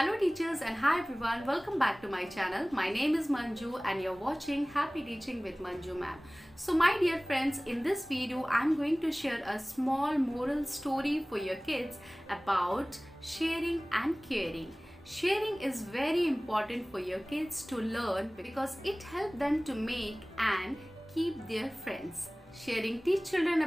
Hello teachers and hi everyone. Welcome back to my channel. My name is Manju and you're watching Happy Teaching with Manju ma'am. So my dear friends, in this video I'm going to share a small moral story for your kids about sharing and caring. Sharing is very important for your kids to learn because it helps them to make and keep their friends. Sharing teach children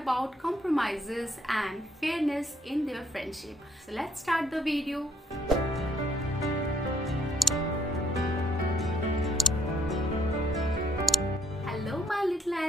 about compromises and fairness in their friendship. So let's start the video.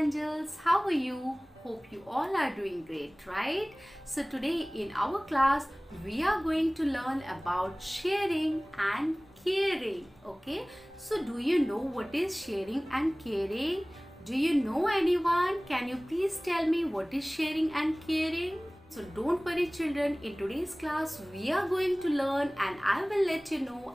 Angels, how are you? Hope you all are doing great, right? So today in our class, we are going to learn about sharing and caring, okay? So do you know what is sharing and caring? Do you know anyone? Can you please tell me what is sharing and caring? So don't worry children, in today's class we are going to learn and I will let you know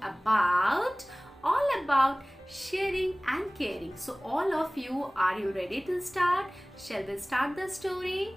about all about sharing and caring. So all of you, are you ready to start? Shall we start the story?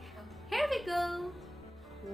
Here we go.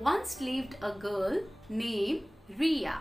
Once lived a girl named Ria.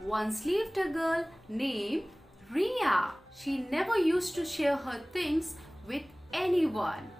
Once lived a girl named Ria. She never used to share her things with anyone,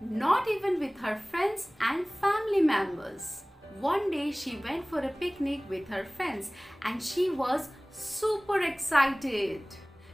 not even with her friends and family members. One day she went for a picnic with her friends and she was super excited.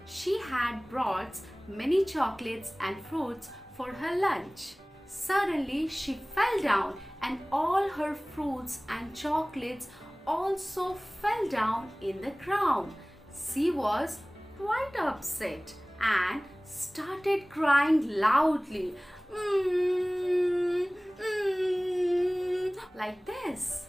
She had brought many chocolates and fruits for her lunch. Suddenly she fell down and all her fruits and chocolates also fell down in the ground. She was quite upset and started crying loudly. Mm, mm, like this.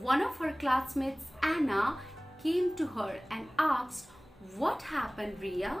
One of her classmates, Anna, came to her and asked, What happened, Ria?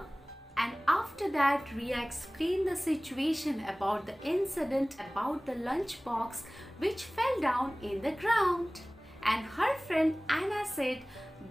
And after that, Ria explained the situation about the incident about the lunchbox which fell down in the ground. And her friend Anna said,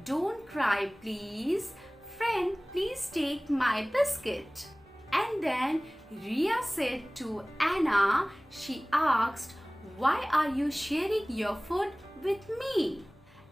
Don't cry, please. Friend, please take my biscuit. And then Ria said to Anna, she asked, Why are you sharing your food with me?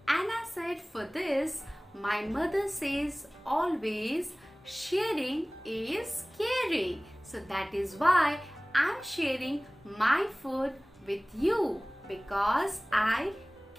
Anna said, For this, my mother says always sharing is caring. So that is why I'm sharing my food with you because I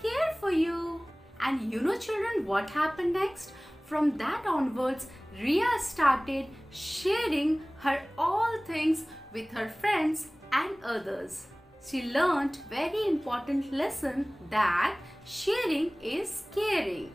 care for you. And you know children what happened next? From that onwards, Ria started sharing her all things with her friends and others. She learned very important lesson that sharing is caring.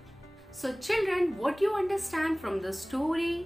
So children, what do you understand from the story?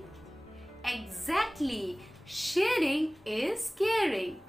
Exactly, sharing is caring.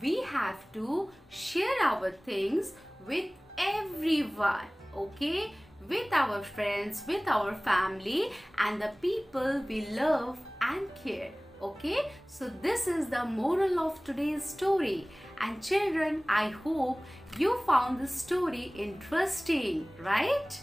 We have to share our things with everyone, okay? With our friends, with our family and the people we love and care okay? So this is the moral of today's story. And children i hope you found this story interesting right?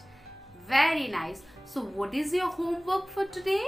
Very nice. So what is your homework for today?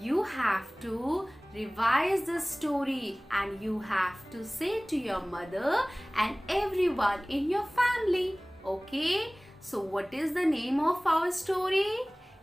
You have to revise the story and you have to say to your mother and everyone in your family okay? So what is the name of our story?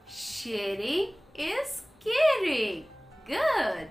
Sharing is caring. Good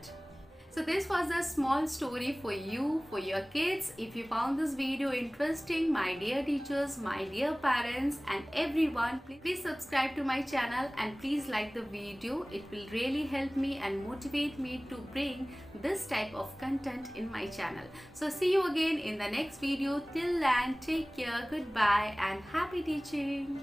so this was a small story for you, for your kids. If you found this video interesting, my dear teachers, my dear parents and everyone, please subscribe to my channel and please like the video. It will really help me and motivate me to bring this type of content in my channel. So see you again in the next video. Till then, take care, goodbye and happy teaching.